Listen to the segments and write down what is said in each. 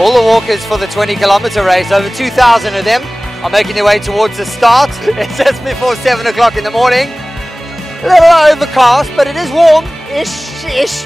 All the walkers for the 20 kilometer race, over 2,000 of them, are making their way towards the start. It's just before 7 o'clock in the morning. A little overcast, but it is warm. Ish, ish.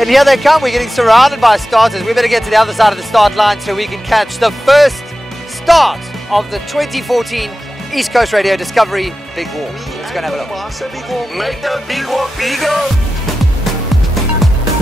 And here they come. We're getting surrounded by starters. We better get to the other side of the start line so we can catch the first start of the 2014 East Coast Radio Discovery Big Walk. Let's go and have a look. Make the big walk bigger.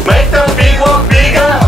Make the big walk bigger.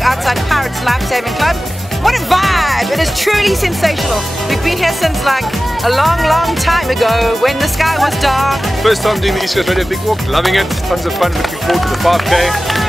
outside Pirates Life Saving Club. What a vibe! It is truly sensational. We've been here since like a long, long time ago when the sky was dark. First time doing the East Coast Radio Big Walk, loving it, tons of fun, looking forward to the 5K,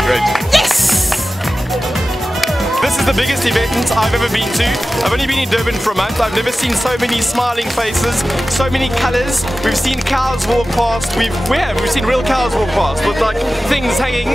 great. Yes! This is the biggest event I've ever been to. I've only been in Durban for a month. I've never seen so many smiling faces, so many colours. We've seen cows walk past. We've we have we've seen real cows walk past with like things hanging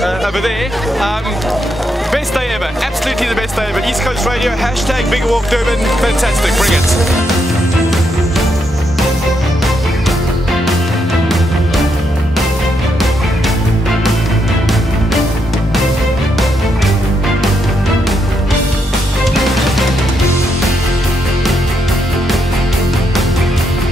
uh, over there. Um, best day ever. Absolutely the best day ever. East Coast Radio hashtag Big Walk Durban. Fantastic. Bring it.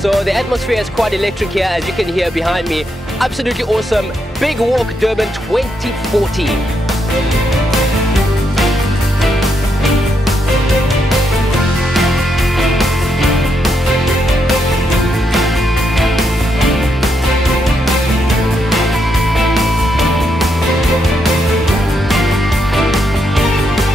So the atmosphere is quite electric here, as you can hear behind me. Absolutely awesome. Big Walk Durban 2014.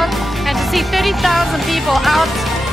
Part, and to see 30,000 people out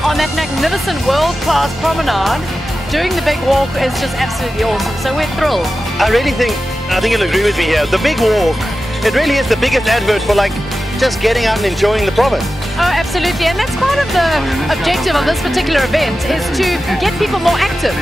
on that magnificent world-class promenade doing the big walk is just absolutely awesome. So we're thrilled. I really think, I think you'll agree with me here. The big walk, it really is the biggest advert for like just getting out and enjoying the province. Oh, absolutely. And that's part of the objective of this particular event is to get people more active.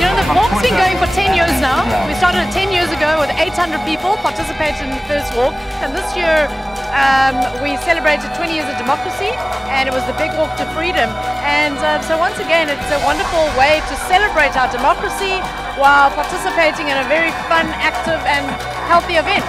You know, the walk's been going for 10 years now. We started it 10 years ago with 800 people participated in the first walk. And this year um, we celebrated 20 years of democracy and it was the big walk to freedom. And uh, so once again, it's a wonderful way to celebrate our democracy while participating in a very fun, active and healthy event.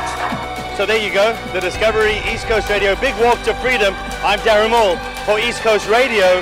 So there you go, the Discovery East Coast Radio Big Walk to Freedom. I'm Darren Maule for East Coast Radio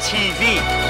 TV.